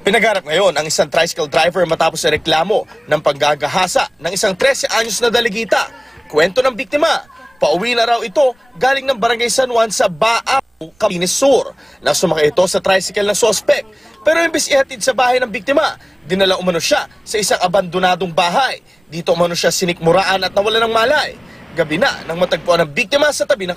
Pinagarap ngayon ang isang tricycle driver matapos sa reklamo ng panggagahasa ng isang 13 anyos na daligita. Kwento ng biktima, pauwi na raw ito galing ng barangay San Juan sa Baao, Capiz Sur. Nang sumakay ito sa tricycle ng sospek. Pero imbis ihatid sa bahay ng biktima, dinala umano siya sa isang abandonadong bahay. Dito umano siya sinikmuraan at nawala ng malay. Gabi na nang matagpuan ng biktima sa tabi ng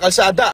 kalsada.